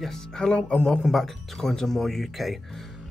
Yes, hello and welcome back to Coins and More UK.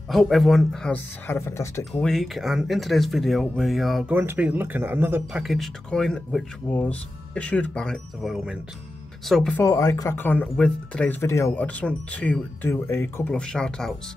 I hope everyone has had a fantastic week and in today's video we are going to be looking at another packaged coin which was issued by the Royal Mint. So before I crack on with today's video I just want to do a couple of shout outs.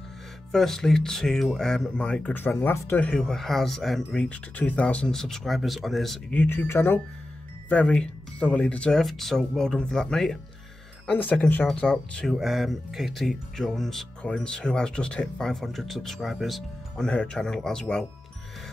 Firstly to um, my good friend Laughter who has um, reached 2000 subscribers on his YouTube channel. Very thoroughly deserved so well done for that mate. And the second shout out to um, Katie Jones Coins, who has just hit 500 subscribers on her channel as well.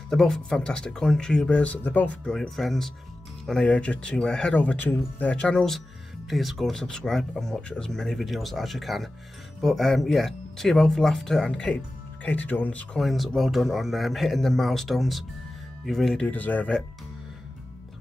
They're both fantastic coin tubers, they're both brilliant friends, and I urge you to uh, head over to their channels. Please go and subscribe and watch as many videos as you can. But um, yeah, to you both, Laughter and Kate, Katie Jones Coins, well done on um, hitting the milestones. You really do deserve it.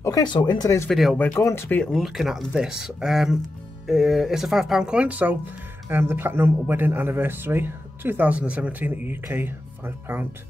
Okay, so in today's video, we're going to be looking at this. Um, uh, it's a five pound coin, so um, the Platinum Wedding Anniversary 2017 UK five pound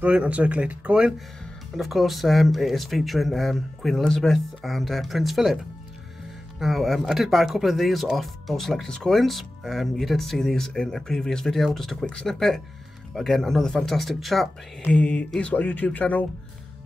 brilliant uncirculated coin, and of course um, it is featuring um, Queen Elizabeth and uh, Prince Philip. Now um, I did buy a couple of these off both selectors coins. Um, you did see these in a previous video, just a quick snippet. But again, another fantastic chap. He he's got a YouTube channel,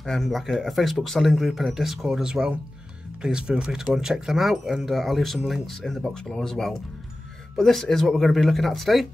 um, like a, a Facebook selling group and a Discord as well please feel free to go and check them out and uh, I'll leave some links in the box below as well. But this is what we're going to be looking at today.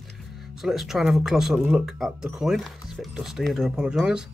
So let's try and have a closer look at the coin. It's a bit dusty, I do apologise.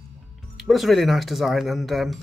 But it's a really nice design and um,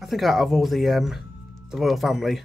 I think out of all the um, the royal family,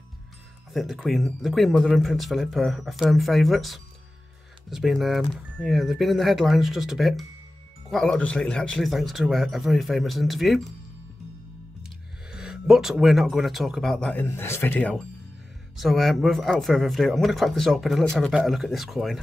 I think the Queen the Queen Mother and Prince Philip are, are firm favourites. There's been um, yeah they've been in the headlines just a bit, quite a lot just lately actually, thanks to a, a very famous interview. But we're not going to talk about that in this video. So um, without further ado, I'm going to crack this open and let's have a better look at this coin.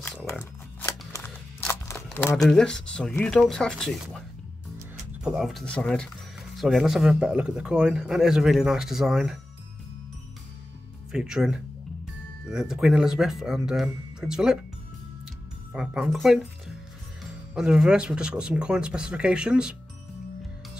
So um, I'll do this so you don't have to. Let's put that over to the side. So again, let's have a better look at the coin. And it is a really nice design featuring the, the Queen Elizabeth and um, Prince Philip. £5 coin. On the reverse, we've just got some coin specifications.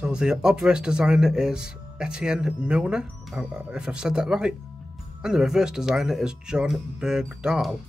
So the obverse designer is Etienne Millner, uh, uh, if I've said that right. And the reverse designer is John Bergdahl.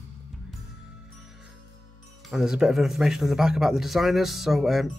And there's a bit of information on the back about the designers, so um,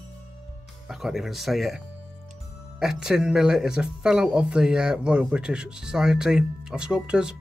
I can't even say it. Etienne Millner is a fellow of the uh, Royal British Society of Sculptors,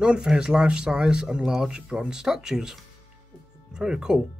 known for his life-size and large bronze statues. Very cool.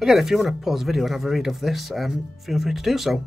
Again, if you want to pause the video and have a read of this, um, feel free to do so.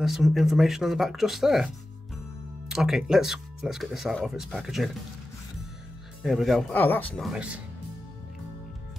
There's some information on the back just there. Okay, let's let's get this out of its packaging. There we go. Oh, that's nice.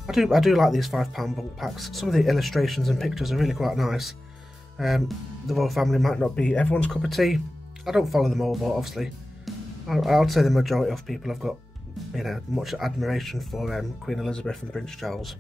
I do I do like these five pound bulk packs. Some of the illustrations and pictures are really quite nice. Um, the royal family might not be everyone's cup of tea. I don't follow them all, but obviously, I, I would say the majority of people have got you know much admiration for um, Queen Elizabeth and Prince Charles.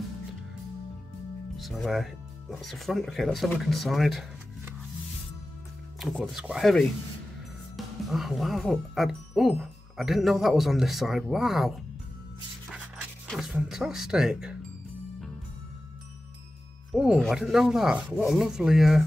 So uh, that's the front. Okay, let's have a look inside. Oh god, it's quite heavy. Oh wow. I, oh, I didn't know that was on this side. Wow. That's fantastic. Oh, I didn't know that. What a lovely uh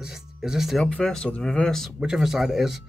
is this is this the obverse or the reverse? Whichever side it is.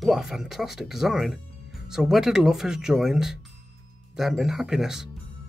What a fantastic design. So Wedded Love has joined them in happiness.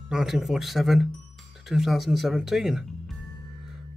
1947 to 2017.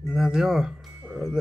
And there they are.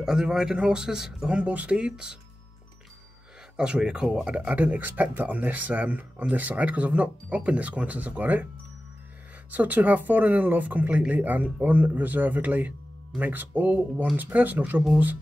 Are they riding horses? The humble steeds? That's really cool. I, I didn't expect that on this um, on this side because I've not opened this coin since I've got it. So to have fallen in love completely and unreservedly makes all one's personal troubles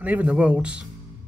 and even the world's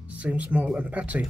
seem small and petty.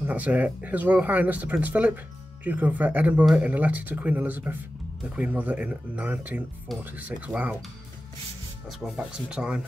And that's it. His Royal Highness the Prince Philip, Duke of Edinburgh in a letter to Queen Elizabeth, the Queen Mother in 1946. Wow. That's going back some time.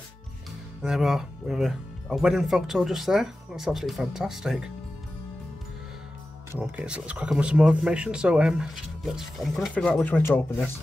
And there we are, we have a, a wedding photo just there. That's absolutely fantastic. Okay, so let's crack on with some more information. So um, let's. I'm going to figure out which way to open this.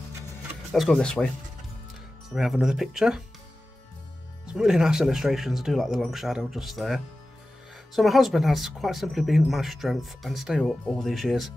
Let's go this way. So we have another picture. Some really nice illustrations. I do like the long shadow just there. So my husband has quite simply been my strength and stay all, all these years,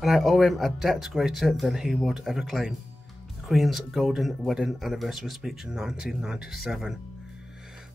and I owe him a debt greater than he would ever claim. Queen's golden wedding anniversary speech in 1997.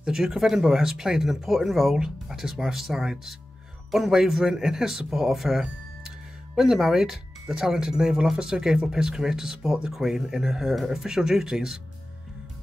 The Duke of Edinburgh has played an important role at his wife's sides, unwavering in his support of her. When they married, the talented naval officer gave up his career to support the Queen in her official duties,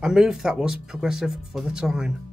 a move that was progressive for the time.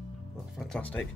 Fantastic.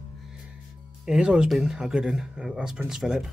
He's always been a good one uh, as Prince Philip.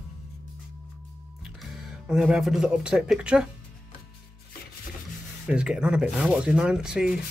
And then we have another up-to-date picture. He's getting on a bit now. What is he, 90,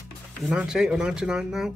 98 or 99 now?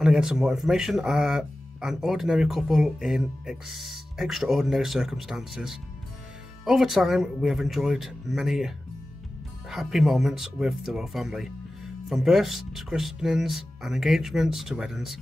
And again, some more information. Uh, an ordinary couple in ex extraordinary circumstances. Over time, we have enjoyed many happy moments with the royal family. From births to christenings and engagements to weddings,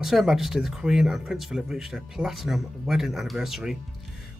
as Her Majesty the Queen and Prince Philip reached their platinum wedding anniversary,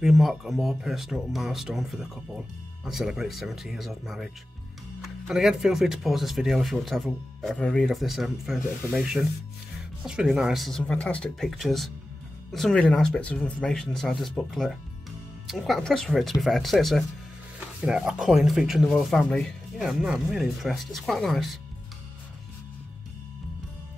we mark a more personal milestone for the couple and celebrate 70 years of marriage. And again, feel free to pause this video if you want to have a, have a read of this um, further information. That's really nice. There's some fantastic pictures and some really nice bits of information inside this booklet. I'm quite impressed with it, to be fair. To say it's a, you know, a coin featuring the royal family, yeah, no, I'm really impressed. It's quite nice.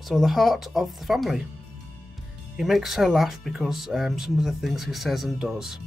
So the heart of the family. He makes her laugh because um, some of the things he says and does,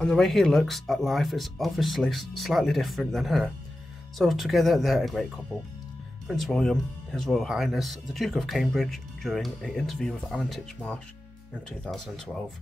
and the way he looks at life is obviously slightly different than her. So together they're a great couple. Prince William, His Royal Highness, the Duke of Cambridge, during an interview with Alan Titchmarsh in 2012.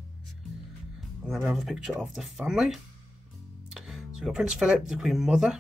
And then we have a picture of the family. So we've got Prince Philip, the Queen Mother.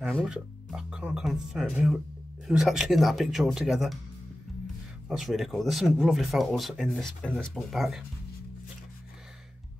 Um, I can't confirm who who's actually in that picture altogether. That's really cool. There's some lovely photos in this in this book pack.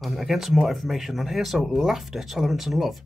And again, some more information on here. So, laughter, tolerance, and love.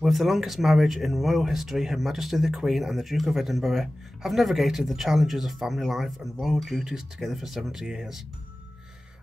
With the longest marriage in royal history, Her Majesty the Queen and the Duke of Edinburgh have navigated the challenges of family life and royal duties together for 70 years.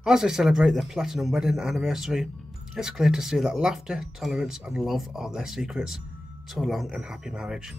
As they celebrate their platinum wedding anniversary, it's clear to see that laughter, tolerance, and love are their secrets to a long and happy marriage.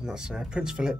And that's uh, Prince Philip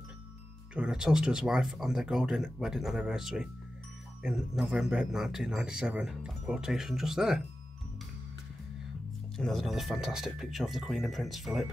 during a toast to his wife on their golden wedding anniversary in November 1997. That quotation just there. And there's another fantastic picture of the Queen and Prince Philip.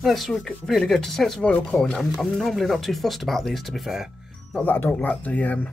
That's really good. To say it's a royal coin, I'm, I'm normally not too fussed about these, to be fair. Not that I don't like the um,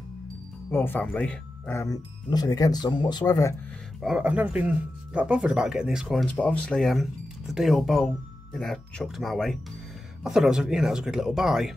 royal family. Um, nothing against them whatsoever. But I've never been that bothered about getting these coins. But obviously, um, the deal Bow, you know, chucked my way. I thought it was, you know, it was a good little buy,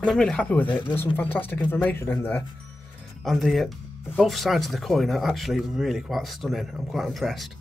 and I'm really happy with it. There's some fantastic information in there, and the both sides of the coin are actually really quite stunning. I'm quite impressed,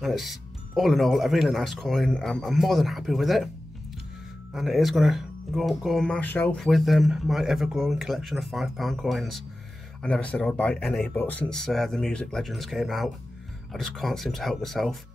and it's all in all a really nice coin. I'm, I'm more than happy with it, and it is going to go go on my shelf with um, my ever-growing collection of five pound coins. I never said I would buy any, but since uh, the Music Legends came out, I just can't seem to help myself.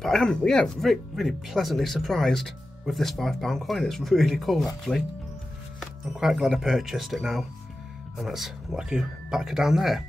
But I am, yeah, really, really pleasantly surprised with this £5 coin. It's really cool actually. I'm quite glad I purchased it now. And that's lucky back down there.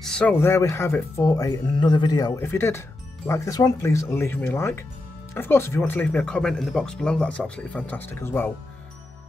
So there we have it for a, another video. If you did like this one, please leave me a like. And of course, if you want to leave me a comment in the box below, that's absolutely fantastic as well.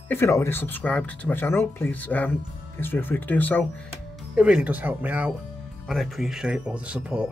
If you're not already subscribed to my channel, please, um, please feel free to do so. It really does help me out, and I appreciate all the support.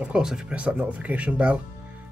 Of course, if you press that notification bell,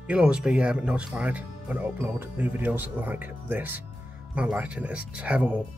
you'll always be um, notified when I upload new videos like this. My lighting is terrible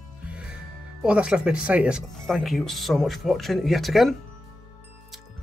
all that's left me to say is thank you so much for watching yet again.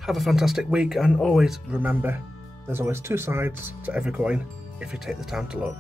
Have a fantastic week and always remember there's always two sides to every coin if you take the time to look.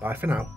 Bye for now.